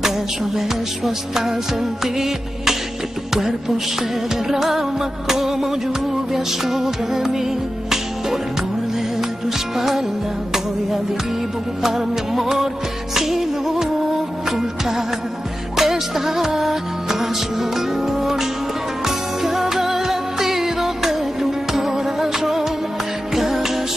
beso a beso hasta sentir que tu cuerpo se derrama como lluvia sobre mí. Por el borde de tu espalda voy a dibujar mi amor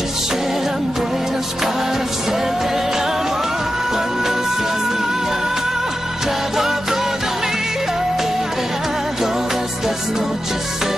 noches serán buenas para hacerte el amor. Cuando seas mía, lo verás, baby. Todas las noches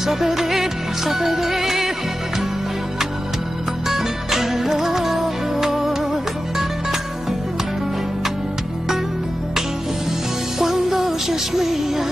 vas a pedir, vas a pedir mi calor. Cuando seas mía,